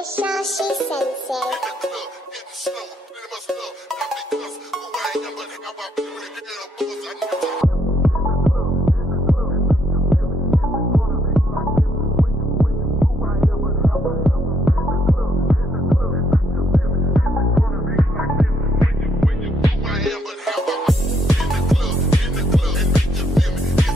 Shashi Sensei.